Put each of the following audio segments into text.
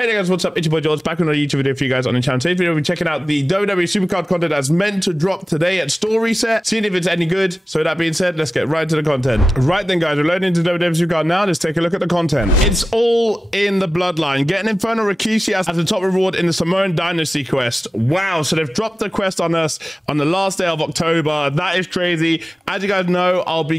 Hey there guys, what's up? It's your boy George back on another YouTube video for you guys on the channel. Today's video, we're checking out the WWE Supercard content that's meant to drop today at Store Reset, seeing if it's any good. So that being said, let's get right into the content. Right then guys, we're loading into WWE Supercard now. Let's take a look at the content. It's all in the bloodline. Get an Infernal Rikishi as the top reward in the Samoan Dynasty quest. Wow, so they've dropped the quest on us on the last day of October. That is crazy. As you guys know, I'll be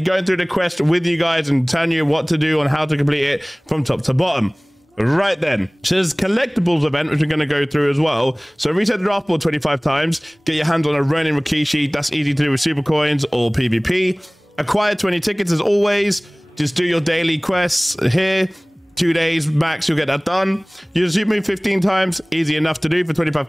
going through the quest with you guys and telling you what to do and how to complete it from top to bottom. Right then, there's collectibles event, which we're going to go through as well. So reset the draft board 25 times, get your hands on a Ronin Rikishi. That's easy to do with super coins or PvP. Acquire 20 tickets as always. Just do your daily quests here. Two days max, you'll get that done. Use super move 15 times, easy enough to do for 25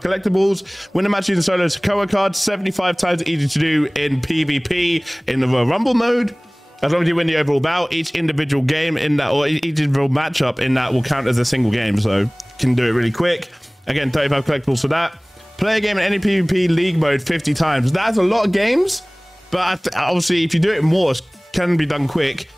collectibles. Win a match using solo Sikoa cards, 75 times, easy to do in PvP in the Rumble mode. As long as you win the overall bout, each individual game in that, or each individual matchup in that will count as a single game. So you can do it really quick. Again, 35 collectibles for that. Play a game in any PvP league mode 50 times. That's a lot of games, but obviously if you do it more, it can be done quick.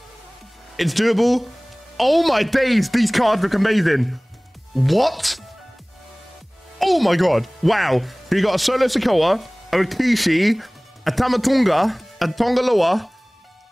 It's doable. Oh my days, these cards look amazing. What? Oh my god. Wow. We got a Solo Sikoa, a Rikishi, a Tama Tonga, a Tonga Loa,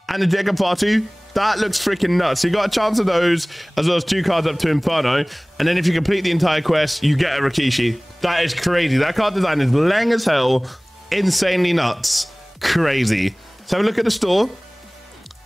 and a Jacob Fatu. That looks freaking nuts. So you got a chance of those, as well as two cards up to Inferno. And then if you complete the entire quest, you get a Rikishi. That is crazy. That card design is lang as hell. Insanely nuts. Crazy. So have a look at the store.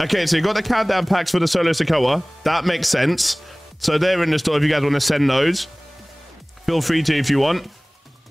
Okay, so you got the countdown packs for the Solo Sikoa. That makes sense. So they're in the store if you guys want to send those. Feel free to if you want.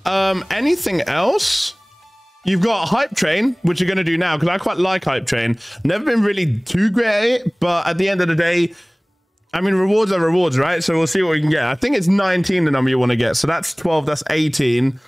Um, anything else? You've got Hype Train, which you're going to do now, because I quite like Hype Train. Never been really too great at it, but at the end of the day, I mean, rewards are rewards, right? So we'll see what we can get. I think it's 19 the number you want to get. So that's 12, that's 18.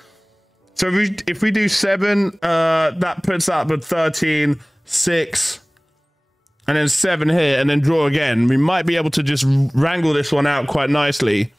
So if we, if we do 7, uh, that puts that with 13, 6, and then 7 here, and then draw again. We might be able to just wrangle this one out quite nicely.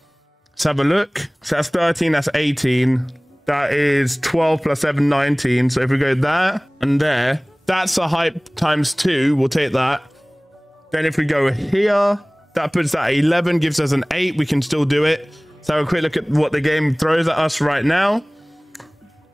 Let's have a look. So that's 13, that's 18. That is 12 plus 7, 19. So if we go there and there, that's a hype times 2. We'll take that. Then if we go here, that puts that 11, gives us an 8. We can still do it. So a quick look at what the game throws at us right now.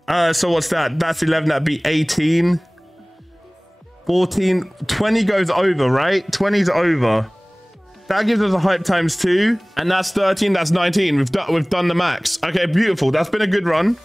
Uh, so what's that? That's 11. That'd be 18. 14. 20 goes over, right? 20's over. That gives us a hype times two, and that's 13, that's 19. We've done we've done the max. Okay, beautiful. That's been a good run.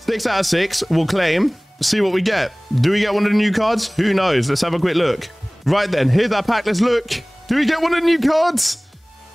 Six out of six, we'll claim. See what we get. Do we get one of the new cards? Who knows? Let's have a quick look. Right then, here's our pack. Let's look. Do we get one of the new cards?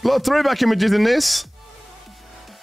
A lot of throwback images in this.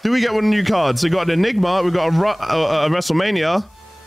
Do we get one of the new cards? We got an Enigma. We got a, a, uh, a WrestleMania.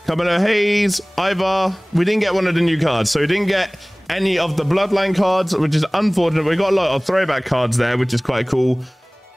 Carmelo Hayes, Ivar. We didn't get one of the new cards. So we didn't get any of the Bloodline cards, which is unfortunate. We got a lot of throwback cards there, which is quite cool.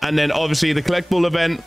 And then obviously the collectible event.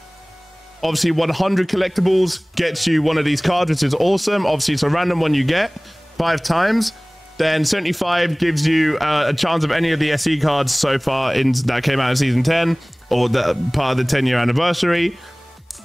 Obviously 100 collectibles gets you one of these cards, which is awesome. Obviously it's a random one you get five times. Then 75 gives you uh, a chance of any of the SE cards so far in that came out in season 10 or the part of the 10 year anniversary.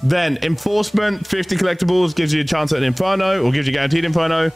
Then enforcement, 50 collectibles gives you a chance at an Inferno or gives you guaranteed Inferno.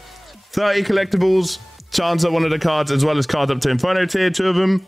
30 collectibles chance at one of the cards, as well as cards up to Inferno tier, two of them.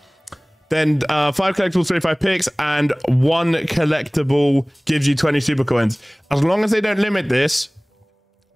Then uh, five collectibles, 35 picks, and one collectible gives you 20 super coins. As long as they don't limit this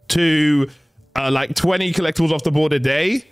to uh, like 20 collectibles off the board a day,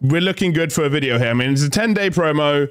we're looking good for a video here. I mean, it's a 10 day promo.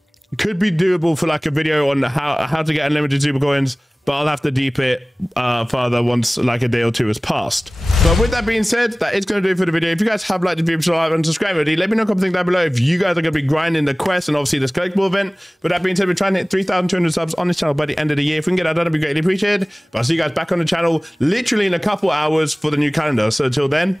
Could be doable for like a video on how, how to get unlimited super coins but I'll have to deep it uh, further once like a day or two has passed. But with that being said, that is going to do for the video. If you guys have liked the video, like and subscribe already, let me know comment down below if you guys are going to be grinding the quest and obviously this collectible event. But that being said, we're trying to hit 3,200 subs on this channel by the end of the year. If we can get that done, it'd be greatly appreciated. But I'll see you guys back on the channel literally in a couple hours for the new calendar. So until then,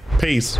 peace.